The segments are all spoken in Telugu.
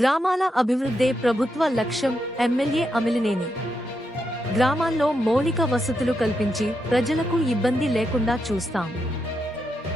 గ్రామాల అభివృద్ధే ప్రభుత్వ లక్ష్యం ఎమ్మెల్యే అమిలినేని. గ్రామాల్లో మౌలిక వసతులు కల్పించి ప్రజలకు ఇబ్బంది లేకుండా చూస్తాం.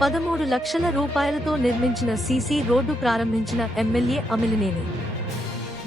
పదమూడు లక్షల రూపాయలతో నిర్మించిన సీసీ రోడ్డు ప్రారంభించిన ఎమ్మెల్యే అమిలినేని.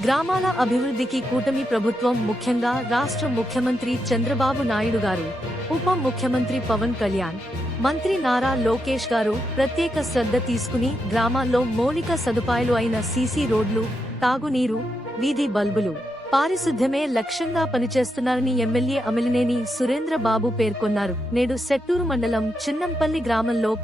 గ్రామాల అభివృద్ధికి కూటమి ప్రభుత్వం ముఖ్యంగా రాష్ట్ర ముఖ్యమంత్రి చంద్రబాబు నాయుడు గారు ఉప ముఖ్యమంత్రి పవన్ కళ్యాణ్ మంత్రి నారా లోకేష్ గారు ప్రత్యేక శ్రద్ధ తీసుకుని గ్రామాల్లో మౌలిక సదుపాయాలు అయిన సీసీ రోడ్లు తాగునీరు వీధి బల్బులు పారిశుద్ధ్యమే లక్ష్యంగా పనిచేస్తున్నారని ఎమ్మెల్యే అమిలినేని సురేంద్ర బాబు పేర్కొన్నారు. నేడు సెట్టూరు మండలం చిన్నంపల్లి గ్రామంలో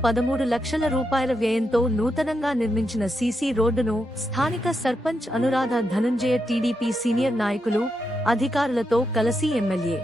పదమూడు లక్షల రూపాయల వ్యయంతో నూతనంగా నిర్మించిన సీసీ రోడ్డును స్థానిక సర్పంచ్ అనురాధ ధనుంజయ టీడీపీ సీనియర్ నాయకులు అధికారులతో కలిసి ఎమ్మెల్యే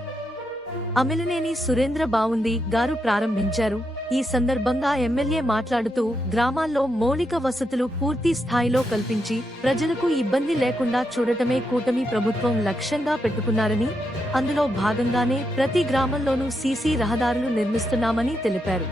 అమిలినేని సురేంద్ర బావుంది గారు ప్రారంభించారు. ఈ సందర్భంగా ఎమ్మెల్యే మాట్లాడుతూ గ్రామాల్లో మౌలిక వసతులు పూర్తి స్థాయిలో కల్పించి ప్రజలకు ఇబ్బంది లేకుండా చూడటమే కూటమి ప్రభుత్వం లక్ష్యంగా పెట్టుకున్నారని అందులో భాగంగానే ప్రతి గ్రామంలోనూ సీసీ రహదారులు నిర్మిస్తున్నామని తెలిపారు.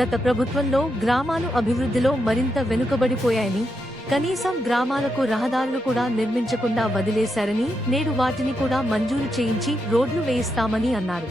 గత ప్రభుత్వంలో గ్రామాలు అభివృద్ధిలో మరింత వెనుకబడిపోయాయని కనీసం గ్రామాలకు రహదారులు కూడా నిర్మించకుండా వదిలేశారని నేడు వాటిని కూడా మంజూరు చేయించి రోడ్లు వేయిస్తామని అన్నారు.